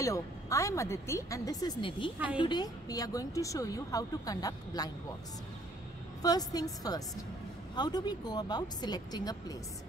Hello, I am Aditi and this is Nidhi Hi. and today we are going to show you how to conduct blind walks. First things first, how do we go about selecting a place?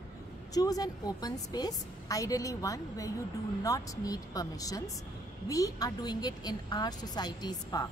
Choose an open space, ideally one where you do not need permissions. We are doing it in our society's park.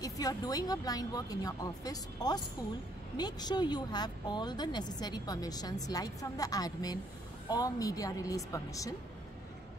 If you are doing a blind walk in your office or school, make sure you have all the necessary permissions like from the admin or media release permission.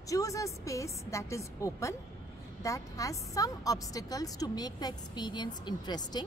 Choose a space that is open, that has some obstacles to make the experience interesting,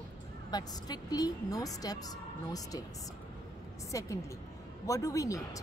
but strictly no steps, no stairs. Secondly, what do we need?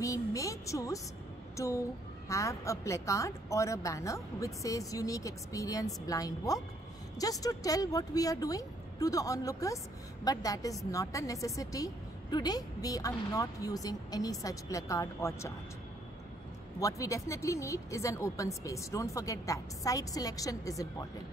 We may choose to have a placard or a banner which says Unique Experience Blind Walk just to tell what we are doing to the onlookers, but that is not a necessity. Today, we are not using any such placard or chart. What we definitely need is an open space. Don't forget that. Site selection is important.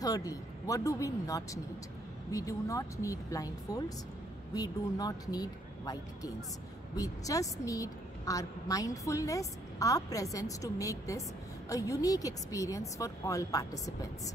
Thirdly, what do we not need? We do not need blindfolds. We do not need white canes. We just need our mindfulness, our presence to make this a unique experience for all participants.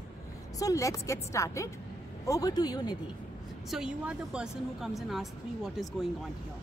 So let's get started. Over to you, Nidhi. So you are the person who comes and asks me what is going on here.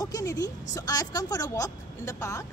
Okay, Nidhi. So I've come for a walk in the park.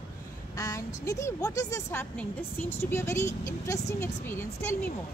And Nidhi, what is this happening? This seems to be a very interesting experience. Tell me more.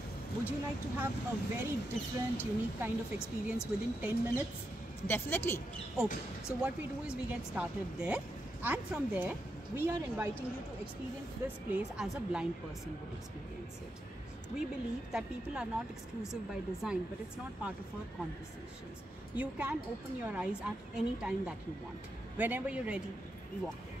Would you like to have a very different, unique kind of experience within 10 minutes? Definitely. Okay, so what we do is we get started there and from there we are inviting you to experience this place as a blind person would experience it. We believe that people are not exclusive by design but it's not part of our conversations. You can open your eyes at any time that you want. Whenever you're ready, we walk there.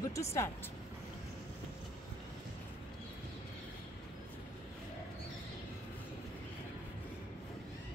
Good to start.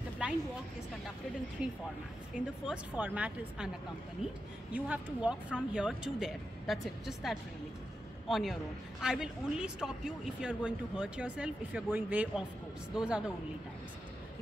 The blind walk is conducted in three formats. In the first format is unaccompanied. You have to walk from here to there. That's it, just that really, on your own. I will only stop you if you're going to hurt yourself, if you're going way off course. Those are the only times.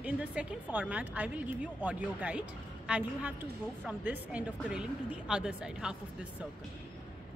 In the second format, I will give you audio guide and you have to go from this end of the railing to the other side, half of this circle.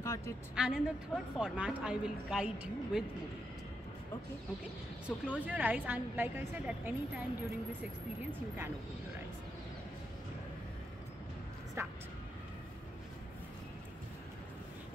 Got it. And in the third format, I will guide you with movement. Okay. Okay, so close your eyes and like I said, at any time during this experience, you can open your eyes. Start.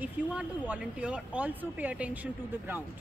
If you are the volunteer, also pay attention to the ground.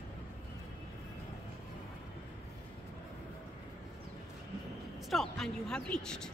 Stop and you have reached.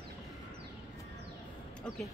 Okay.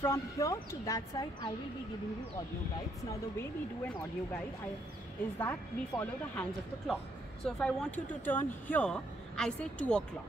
From here to that side, I will be giving you audio guides. Now, the way we do an audio guide I, is that we follow the hands of the clock. So, if I want you to turn here, I say 2 o'clock.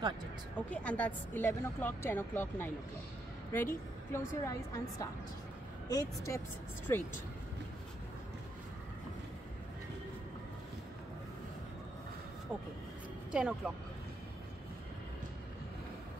Got it. Okay, and that's 11 o'clock, 10 o'clock, 9 o'clock. Ready? Close your eyes and start. 8 steps straight. Okay, 10 o'clock.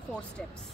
4 steps.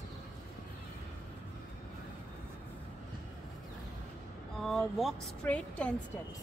Walk straight 10 steps.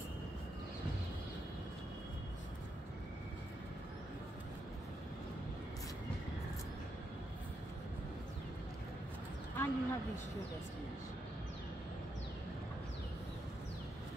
And you have reached your destination.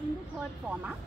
In the third format,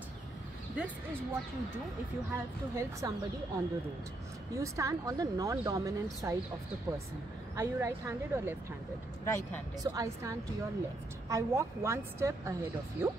this is what you do if you have to help somebody on the road. You stand on the non-dominant side of the person. Are you right-handed or left-handed? Right-handed. So I stand to your left. I walk one step ahead of you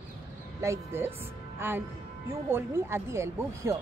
like this and you hold me at the elbow here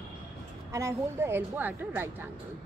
and I hold the elbow at a right angle.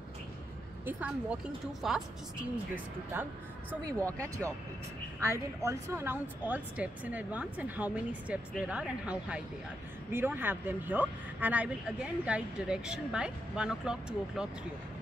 If I'm walking too fast, just use this to tug. So we walk at your pace. I will also announce all steps in advance and how many steps there are and how high they are. We don't have them here and I will again guide direction by 1 o'clock, 2 o'clock, 3 o'clock.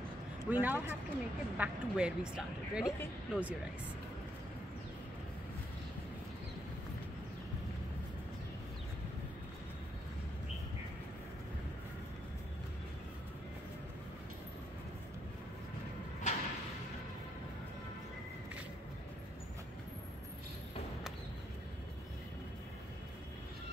We now have to make it back to where we started. Ready? Okay. Close your eyes.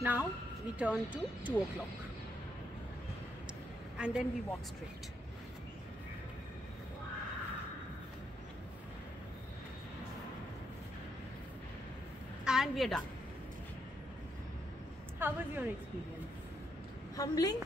Now we turn to 2 o'clock and then we walk straight. And we are done. How was your experience? Humbling,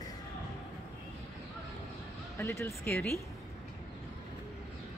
a little scary,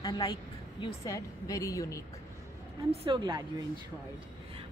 and like you said, very unique. I'm so glad you enjoyed.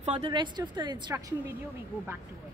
For the rest of the instruction video, we go back to work.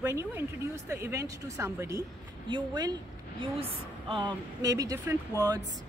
When you introduce the event to somebody, you will use um, maybe different words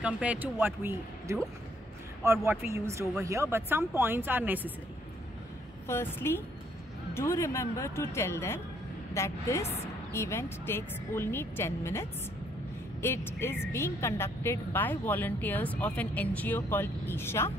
compared to what we do or what we used over here, but some points are necessary. Firstly, do remember to tell them that this event takes only 10 minutes. It is being conducted by volunteers of an NGO called Esha.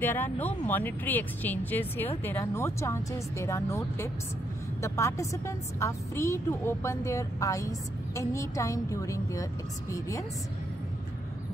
There are no monetary exchanges here, there are no charges, there are no tips. The participants are free to open their eyes anytime during their experience.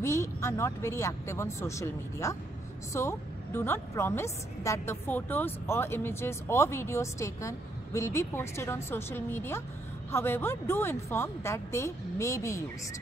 We are not very active on social media, so do not promise that the photos or images or videos taken will be posted on social media. However, do inform that they may be used.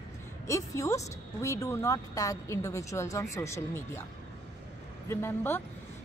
If used, we do not tag individuals on social media. Remember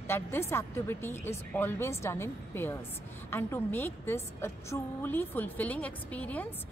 that this activity is always done in pairs and to make this a truly fulfilling experience,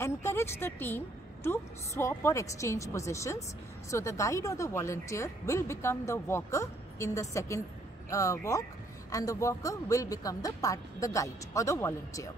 encourage the team to swap or exchange positions. So the guide or the volunteer will become the walker in the second uh, walk and the walker will become the part, the guide or the volunteer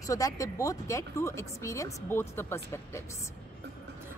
so that they both get to experience both the perspectives.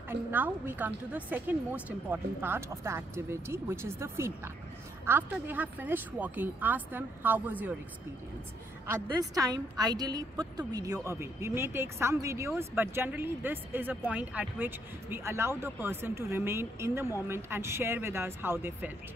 And now we come to the second most important part of the activity, which is the feedback. After they have finished walking, ask them, how was your experience? At this time, ideally put the video away. We may take some videos, but generally this is a point at which we allow the person to remain in the moment and share with us how they felt.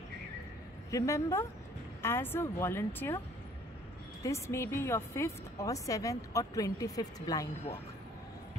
Remember, as a volunteer, this may be your fifth or seventh or 25th blind walk.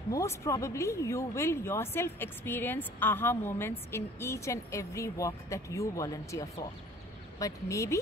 Most probably, you will yourself experience aha moments in each and every walk that you volunteer for. But maybe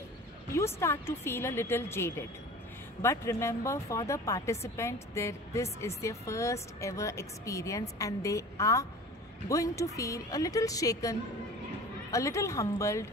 you start to feel a little jaded. But remember, for the participant, this is their first ever experience and they are going to feel a little shaken, a little humbled,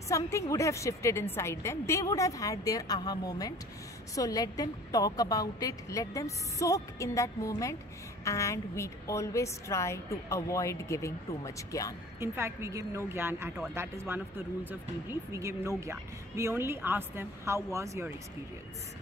something would have shifted inside them. They would have had their aha moment. So let them talk about it, let them soak in that moment and we always try to avoid giving too much gyan. In fact, we give no gyan at all. That is one of the rules of debrief. We give no gyan. We only ask them, how was your experience?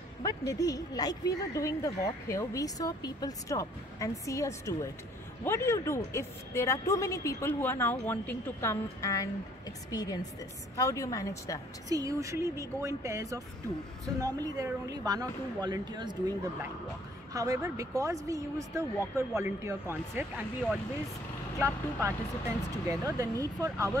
But Nidhi, like we were doing the walk here, we saw people stop and see us do it. What do you do if there are too many people who are now wanting to come and experience this? How do you manage that? See, usually we go in pairs of two. So normally there are only one or two volunteers doing the blind walk. However, because we use the walker volunteer concept and we always club two participants together, the need for our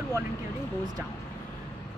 volunteering goes down.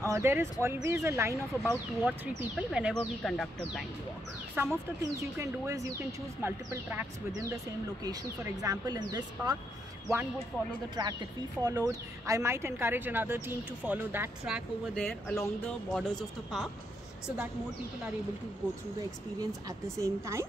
Uh, there is always a line of about two or three people whenever we conduct a blind walk. Some of the things you can do is you can choose multiple tracks within the same location. For example, in this park, one would follow the track that we followed. I might encourage another team to follow that track over there along the borders of the park so that more people are able to go through the experience at the same time.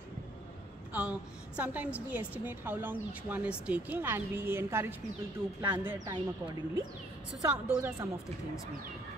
Uh, sometimes we estimate how long each one is taking and we encourage people to plan their time accordingly. So some, those are some of the things we do.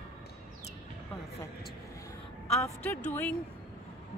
Perfect. After doing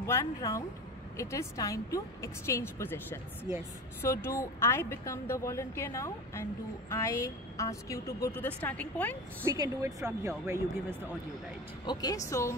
one round, it is time to exchange positions. Yes. So do I become the volunteer now and do I ask you to go to the starting point? We can do it from here where you give us the audio guide. Okay, so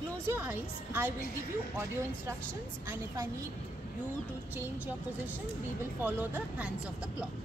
close your eyes. I will give you audio instructions and if I need you to change your position, we will follow the hands of the clock.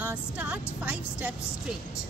Uh, start five steps straight.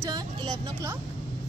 Turn 11 o'clock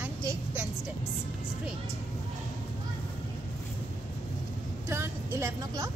and take 10 steps straight. Turn 11 o'clock.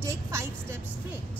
Take 5 steps straight.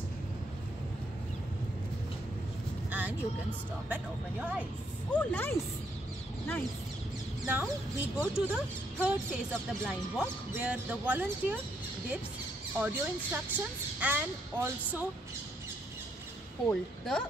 And you can stop and open your eyes. Oh, nice. Nice. Now we go to the third phase of the blind walk where the volunteer gives audio instructions and also hold the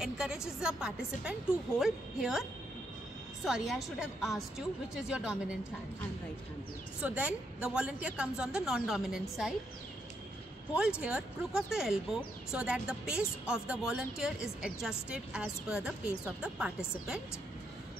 encourages the participant to hold here Sorry, I should have asked you which is your dominant hand. I'm right-handed. So then the volunteer comes on the non-dominant side. Hold here, crook of the elbow so that the pace of the volunteer is adjusted as per the pace of the participant.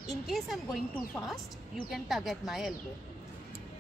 In case I'm going too fast, you can tug at my elbow.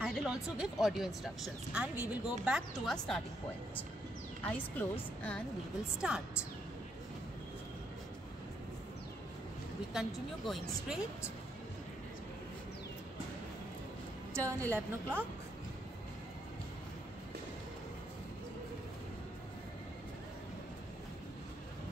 I will also give audio instructions and we will go back to our starting point. Eyes closed and we will start. We continue going straight. Turn 11 o'clock.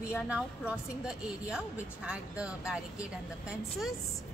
We are now crossing the area which had the barricade and the fences.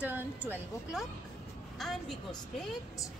Turn 12 o'clock and we go straight.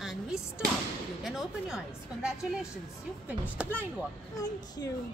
And we stop. You can open your eyes. Congratulations, you've finished the blind walk. Thank you.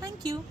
Thank you.